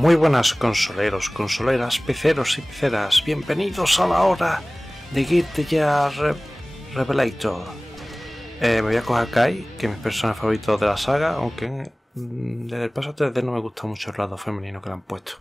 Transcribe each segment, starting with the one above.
Muy buenas consoleros, consoleras, peceros y peceras, bienvenidos a la hora de Guilty Gear Re Revelator. Eh, me voy a coger Kai, que es mi personaje favorito de la saga, aunque mm, desde el paso 3D no me gusta mucho el lado femenino que le han puesto.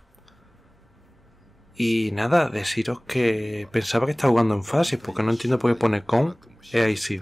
Y nada, deciros que pensaba que estaba jugando en fácil, porque no entiendo por qué pone con e sí.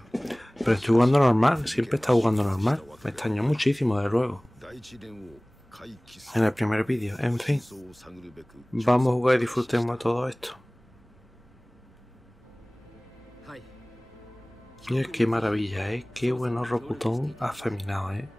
Pero estoy jugando normal, siempre he jugando normal. Me extrañó muchísimo, de luego. En el primer vídeo, en fin. Vamos a jugar y disfrutemos de todo esto. Mira qué maravilla, ¿eh? Qué bueno Rokutón afeminado, ¿eh?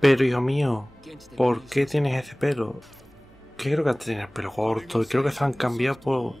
Pero hijo mío, ¿por qué tienes ese pelo? Que creo que antes tenías pelo corto y creo que se han cambiado por,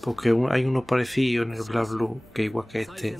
porque hay uno parecido en el Black Blue que igual que este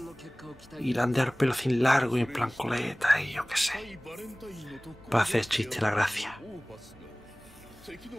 y han de dar pelo sin largo y en plan coleta y yo qué sé para hacer chiste la gracia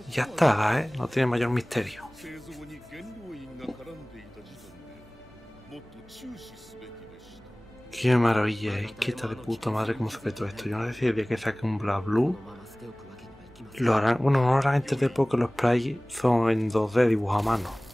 ya está, ¿eh? no tiene mayor misterio Qué maravilla, es que está de puta madre como se ve todo esto. Yo no decía que saque un Black Blue lo harán, bueno, no lo harán en 3D porque los sprites son en 2D dibujos a mano.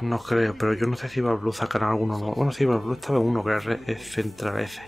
No creo, pero yo no sé si Blue sacará alguno. Bueno, si Blue estaba uno que es Central F.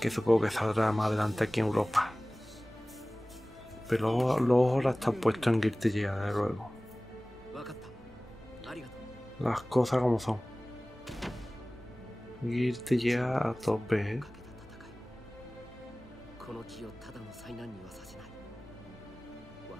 Que supongo que saldrá más adelante aquí en Europa. Pero los ahora están puestos en Guilty de luego. Las cosas como son. Guilty a tope, ¿eh?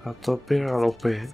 A tope galope.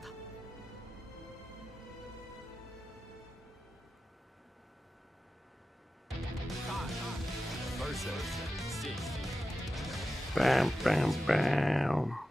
Bam, bam, bam.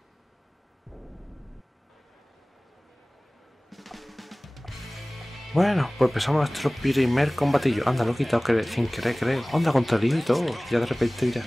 Bueno, pues empezamos nuestro primer combatillo. Anda, lo he quitado sin querer, creo. Anda, contra el hijo y todo. Ya de repente mira.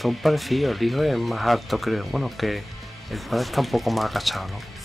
Son parecidos. El hijo es más alto, creo. Bueno, que el padre está un poco más agachado, ¿no?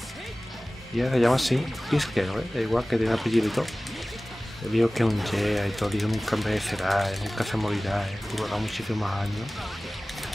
Y se llama así, Pisquero, ¿eh? igual que tiene apellido y todo. El hijo que un Yea y todo, el hijo nunca envejecerá, nunca se morirá, ¿eh? durará muchísimos años.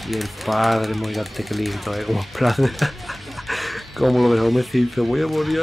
Y el padre morirá antes que todo, ¿eh? como plan. como lo dejó me dice, voy a morir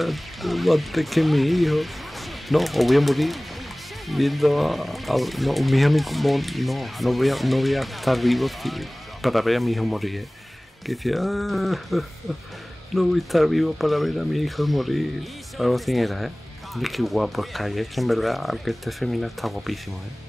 antes que mi hijo. No, o voy a morir viendo a, no, mi hijo no, no voy a, no voy a estar vivo para ver a mi hijo morir. ¿eh? Que decía, ah, no voy a estar vivo para ver a mi hijo morir. Algo así era, ¿eh? Y qué guapo es Kai, es que en verdad, aunque este femenino está guapísimo, ¿eh?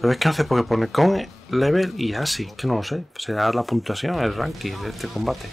Pero es que hace porque pone con level y así, que no lo sé. Será la puntuación, el ranking de este combate.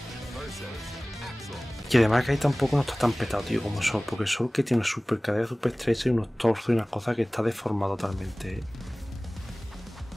Y además que ahí tampoco no está tan petado, tío, como Sol, porque Sol que tiene super cadera super estrecha y unos torsos y unas cosas que está deformado totalmente.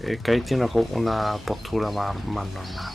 Eh, Kai tiene una, postura más, más normal.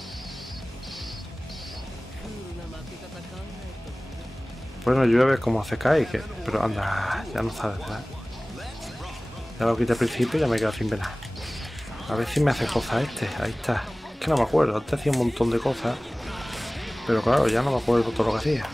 Bueno, ver cómo hace Kai, que, pero anda, ya no sabes, ¿verdad? Ya lo quité al principio y ya me quedo sin ver nada. A ver si me hace cosas este, ahí está. Es que no me acuerdo, antes hacía un montón de cosas. Pero claro, ya no me acuerdo todo lo que hacía.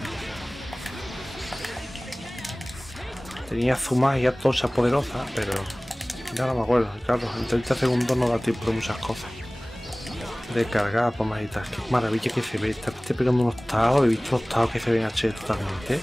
Tenía Zuma y tocha poderosa, pero ya no me acuerdo. Claro, en 30 segundos no da tiempo de muchas cosas. De cargar, pomaditas. Qué maravilla que se ve. Está, pegando unos taos. He visto los que se ven H totalmente.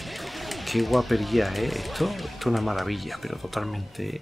Qué guapería, ¿eh? Esto, esto es una maravilla, pero totalmente.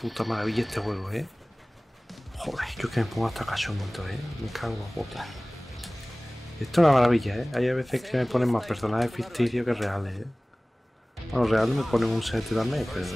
Puta maravilla este juego, ¿eh? Joder, yo que me pongo hasta cachondo, ¿eh? Me cago en botas. Esto es una maravilla, ¿eh? Hay veces que me ponen más personajes ficticios que reales, ¿eh? Bueno, reales me ponen un set también, pero...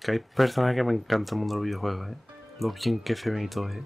Que hay personajes que me encantan el mundo de los videojuegos, ¿eh? Lo bien que se ven y todo, ¿eh?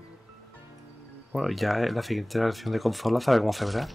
Bueno, ya en la siguiente versión de consola sabe cómo se verá.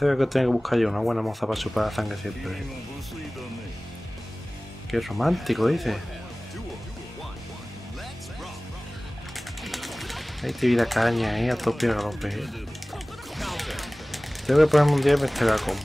Ve que tengo que buscar yo una buena moza para chupar la sangre siempre. Qué romántico, dice. Ahí te vi la caña, eh, a tope a galope. Eh. Tengo que ponerme un día y investigar cómo.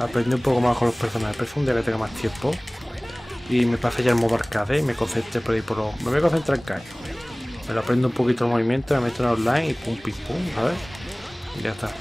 Aprende un poco más con los personajes. Pero un día que tenga más tiempo. Y me pase ya el modo arcade y me concentre por ahí por los... Me voy a concentrar en caña. Me lo aprendo un poquito el movimiento, me meto en online y pum, pim, pum, ver. Y ya está.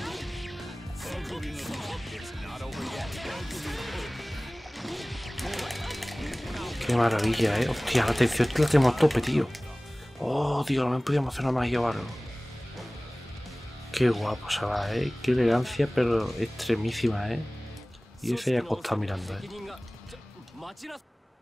Qué maravilla, eh. Hostia, la atención la tenemos a tope, tío. Oh, Dios, no me podíamos hacer una magia o algo. Qué guapo se va, eh. Qué elegancia, pero extremísima, eh. Y ese ya acostado mirando, eh.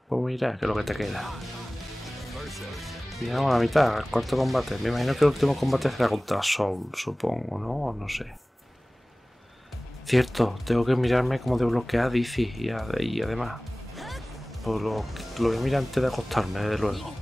Pues mira, que es lo que te queda. Llegamos a la mitad, cuarto combate. Me imagino que el último combate será contra Soul, supongo, ¿no? No sé. Cierto, tengo que mirarme cómo desbloquear Dizzy y, además. Pues lo, lo voy a mirar antes de acostarme, desde luego.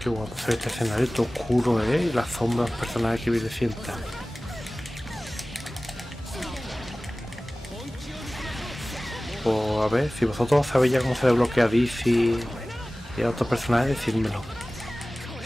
Qué guapo este escenario, oscuro, ¿eh? Y las sombras personajes que vi de Pues a ver, si vosotros sabéis ya cómo se desbloquea Dizzy y a otros personajes, decídmelo.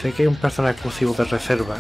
Sé que hay un personaje exclusivo de reserva.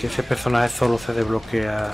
Que ese personaje solo se desbloquea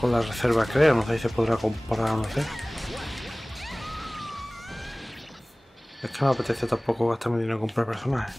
con la reserva creo, no sé si se podrá comparar o no sé. Es que me apetece tampoco gastarme dinero en comprar personajes.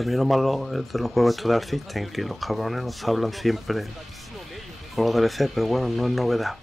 También lo malo de los juegos estos de Art System, que los cabrones nos hablan siempre con los DLC, pero bueno, no es novedad.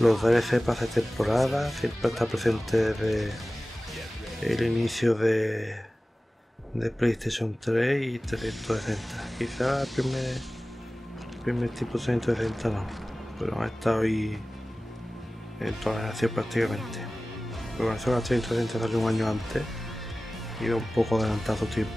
Los DLC para esta temporada siempre está presente desde el inicio de, de PlayStation 3 y 360. Quizá el primer, primer tipo 360 no, pero han estado ahí en toda la generación prácticamente. Pero con eso la 360 salió un año antes y un poco adelantado tiempo.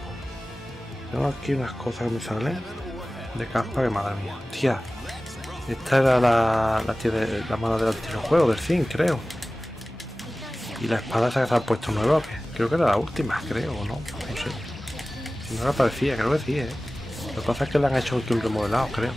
Tengo aquí unas cosas que me salen de caspa que madre mía. Tía, esta era la, la, tía de, la mala del antiguo juego, del fin, creo. Y la espada esa que se ha puesto nueva, creo que era la última, creo, o no, no sé. No la parecía, creo que sí, eh. Lo que pasa es que le han hecho un remodelado, creo.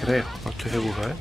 Creo, no estoy seguro, eh.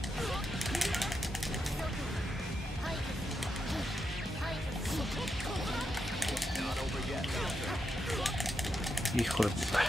Hijo de puta.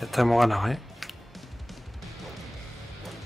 Ya hemos ganado, ¿eh?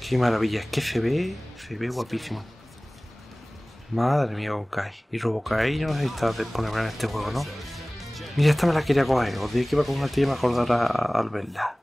Qué maravilla. Es que se ve... Se ve guapísimo. Madre mía, Bonkai. Y Robokai yo no sé si está disponible en este juego, ¿no? Mira, esta me la quería coger. Os dije que iba con una tía y me acordará al verla.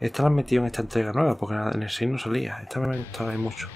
Esta la han metido en esta entrega nueva, porque en el 6 no salía. Esta me gustaba mucho.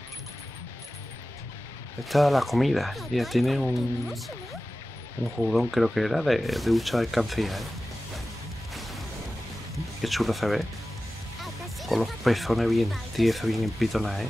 Esta es la comida. Ya tiene un un jugón creo que era de, de ducha de alcancía. ¿eh? Qué chulo se ve. Con los pezones bien tiesos, bien empitonas, ¿eh?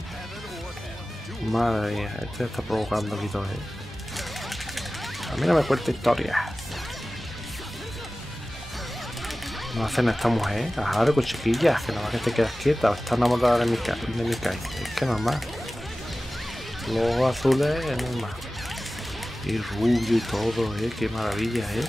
Madre mía, este está provocando aquí todo, ¿eh? A mí no me cuenta historia. No hacen esta mujer, ¿eh? Ajá, con chiquillas, que nada más que te quedas quieta, está enamorada de mi, de mi Es que normal. Los ojos azules es normal. Y rubio y todo, eh, qué maravilla, eh.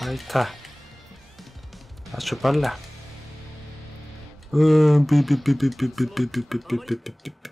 Ahí está. A chuparla.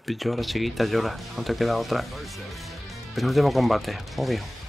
Llora, chiquita, llora. No te queda otra. Penúltimo combate, obvio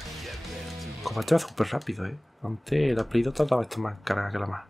combate va súper rápido, ¿eh? Antes la Play 2 trataba esto más carga que la más.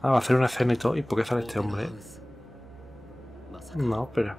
Ah, va a hacer una escena y todo. ¿Y por qué sale este hombre? No, pero...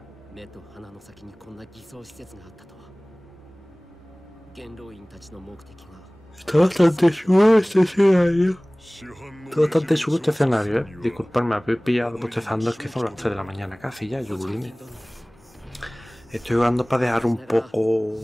Está bastante chulo este escenario. Está bastante chulo este escenario, eh. Disculpadme, habéis pillado bostezando, es que son las 3 de la mañana casi ya, Estoy jugando para dejar un poco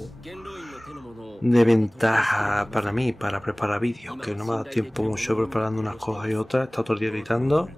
de ventaja para mí, para preparar vídeos, que no me da tiempo mucho preparando unas cosas y otras, está todo el día editando.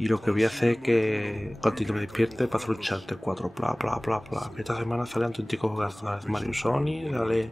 Y lo que voy a hacer es que cuando me despierte paso un chat 4, bla bla bla bla. Esta semana sale auténticos jugadores Mario Sony, sale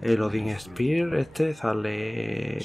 el Odin Spear, este, sale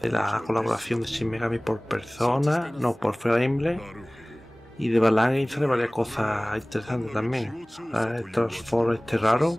de la colaboración de Shin Megami por persona, no por Fire Emblem. Y de Balan sale varias cosas interesantes también. Transform este raro,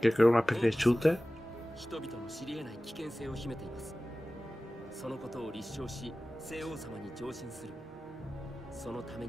que creo una especie de shooter.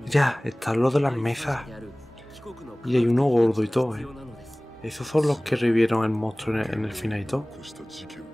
Ya, está lo de las mesas. Y hay uno gordo y todo, ¿eh? Esos son los que revivieron el monstruo en el, en el final y todo. 起こした事件は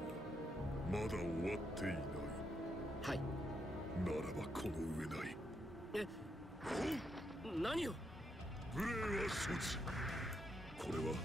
まだ終わっていないはいならばこの上ない何を無礼は承知これは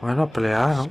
bueno, pelea, ¿no?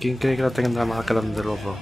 ¿Quién cree que la tendrá más grande de los dos?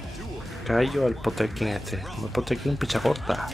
Cayo el Potekin este. El Potekin picha corta.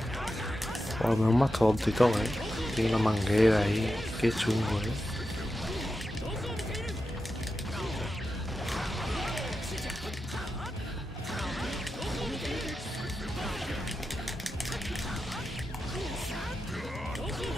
O oh, me un mastodonte y todo, eh. Tiene una manguera ahí. Qué chungo, eh.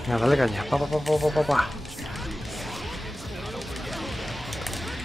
Venga, dale caña. Pa, pa, pa, pa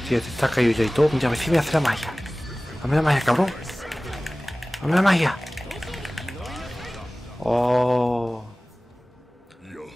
Tío, este está caído ya y todo. Mira, a ver si me hace la magia. Dame la magia, cabrón. Dame la magia. Oh.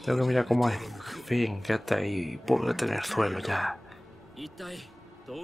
Tengo que mirar cómo es. Fin, quédate ahí. Púrgate en el suelo ya.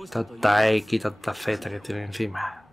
Tanta X, tanta Z que tiene encima.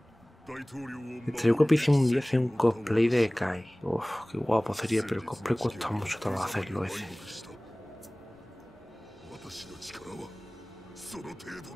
Estaría guapísimo un día hacer un cosplay de Kai. Uf, qué guapo sería, pero el cosplay cuesta mucho trabajo hacerlo ese.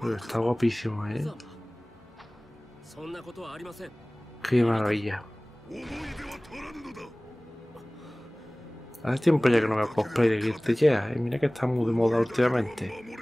Pero está guapísimo, eh. Qué maravilla. Hace tiempo ya que no veo cosplay de Guilty Gear, y mira que está muy de moda últimamente.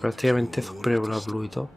Prácticamente es Blue y todo.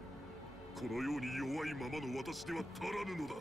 私では足らぬのだ。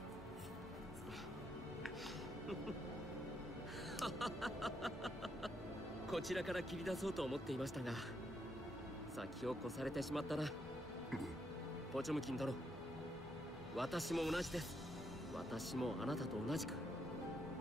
こちらから切り出そうと思っていましたが先を越されてしまったなポチョムキン殿。私も同じです。私もあなたと同じく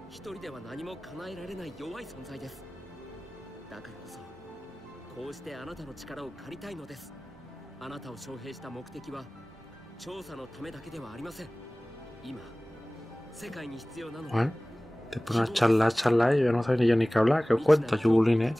一人では何も叶えられない弱い存在です。だからこそこうしてあなたの力を借りたいのです。あなたを招聘した目的は調査のためだけではありません今世界に必要なのは Bueno, te pones a charlar, charlar y yo no sé ni yo ni qué hablar. ¿Qué cuenta, Yulín, eh?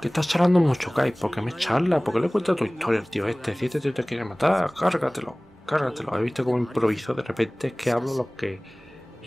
¿Qué estás charlando mucho, Kai? ¿Por qué me charla? ¿Por qué le cuentas tu historia al tío este? Si este tío te quiere matar, cárgatelo, cárgatelo. ¿Has visto cómo improviso? De repente es que hablo lo que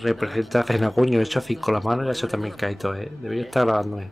representa a Cena, coño. He hecho así con la mano y le he hecho también Kaito, eh. Debería estar grabándome.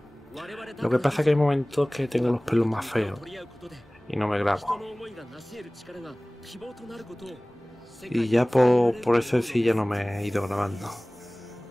Lo que pasa es que hay momentos que tengo los pelos más feos y no me grabo. Y ya por, por eso sí ya no me he ido grabando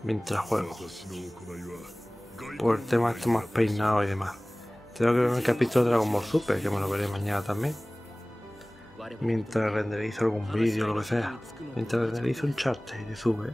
mientras juego. Por el tema esto más peinado y demás. Tengo que ver el capítulo de Dragon Ball Super, que me lo veré mañana también. Mientras renderizo algún vídeo o lo que sea. Mientras renderizo un chart y sube.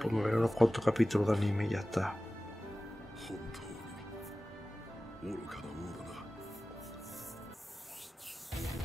Pues me veré unos cuantos capítulos de anime y ya está.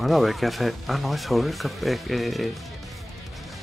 Bueno, a ver qué hace. Ah, no, es solo el, eh, eh,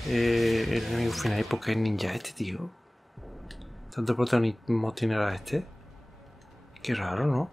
eh, el enemigo final. ¿Y por qué es ninja este, tío? ¿Tanto protagonismo tiene a este? Qué raro, ¿no?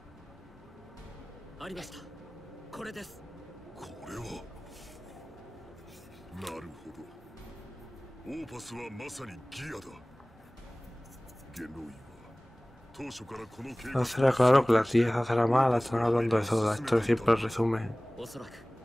No será claro que la tía será mala, están hablando de eso, la historia siempre resume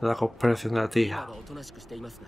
resumen おそらく de la conspiración de la 今 tía. はおとなしくしていますが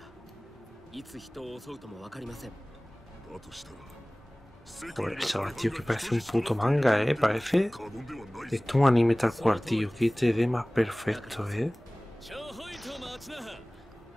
いつ人を襲うとも分かりませんだとしたら世界 Joder, chaval, tío, que parece un puto manga, ¿eh? Parece... 可能ではない Esto es un anime tal cual, tío. Qué 3D más perfecto, ¿eh?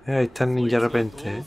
Eh, Ahí está el ninja de repente, ¿eh?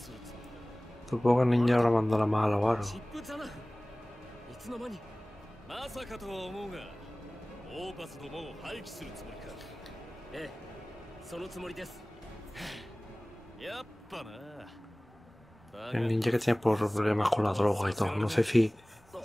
Supongo que el ninja ahora mandó la mala o algo. チ そのつもりですやっぱなだ El が ninja que tiene problemas con la droga y todo. No sé si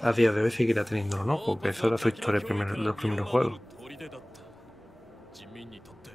a día de hoy seguirá teniéndolo o no, porque eso era su historia primero, de los primeros juegos. 砦だった人民にとって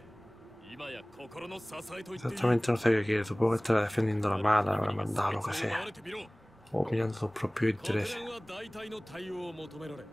今や心の支えと言っていい Exactamente no sé qué quiere. Supongo que estará defendiendo la mala, la hermandad, lo que sea. れてみろ O mirando sus propios 国連 intereses. は大体の対応を求められ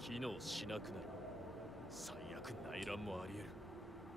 機能しなくなる最悪内乱もあり得る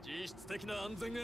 実質的な安全が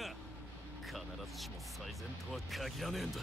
必ずしも最善とは限らねえんだ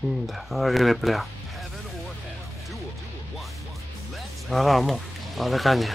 Anda, ahora que le pelea. Ahora vamos, a de caña.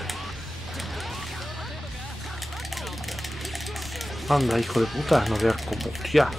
Anda, hijo de puta, no veas como. Hostia.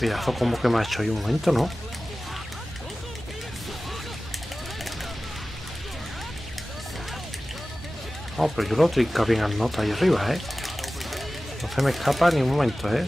Pedazo como que me ha hecho ahí un momento, ¿no? Oh, pero yo lo trinca bien al nota ahí arriba, ¿eh? No se me escapa ni un momento, ¿eh?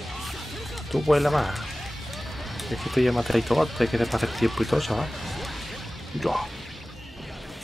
Tú vuela más. Es que tú ya maté todo antes que te pase el tiempo y todo eso, ¿eh? Yo.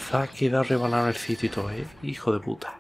Se ha quedado rebanado el sitio y todo, ¿eh? Hijo de puta.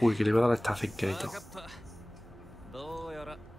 Uy, que le iba a dar esta sin querer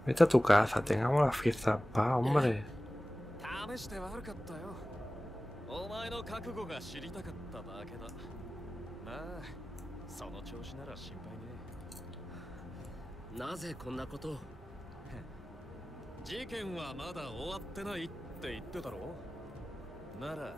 Vete a tu casa, tengamos la fiesta en paz, hombre. Eh, eh, なぜこんなことを？事件はまだ終わってないって言ってたろ？なら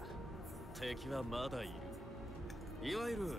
敵はまだいる。いわゆる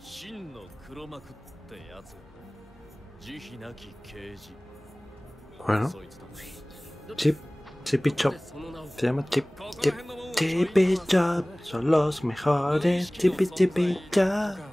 真の黒幕ってやつ。慈悲なき刑事。これの？チップチピチョップ。チッピチョチピチョップソロスメホーデチピチピチョップ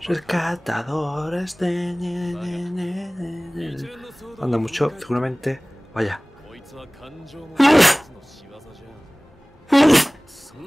Sus catadores de... Vaya, anda mucho, seguramente... Vaya.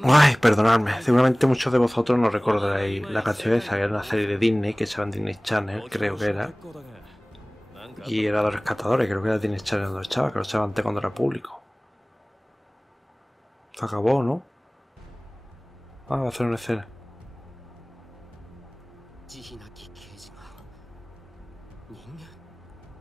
Ay, perdonadme. Seguramente muchos de vosotros no recordaréis la canción esa, que era una serie de Disney que echaban Disney Channel, creo que era. Y era de los rescatadores, creo que era Disney Channel donde echaba, que lo echaba antes cuando era público. Se acabó, ¿no? Ah, va a hacer una escena.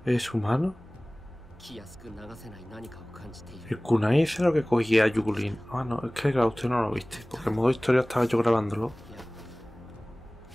¿Es humano? El Kunai es lo que cogía a Yugulin. Ah, no, es que claro, usted no lo viste, porque en modo historia estaba yo grabándolo.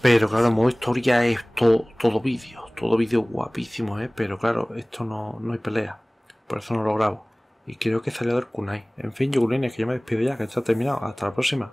Pero claro, en modo historia es to, todo vídeo, todo vídeo guapísimo, ¿eh? Pero claro, esto no, no hay pelea, por eso no lo grabo. Y creo que salió del Kunai. En fin, Yugulin, es que yo me despido ya, que está terminado. Hasta la próxima.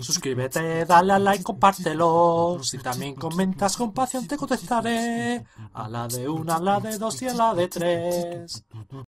Suscríbete, dale a like, compártelo. Si también comentas con pasión te contestaré. A la de una, a la de dos y a la de tres.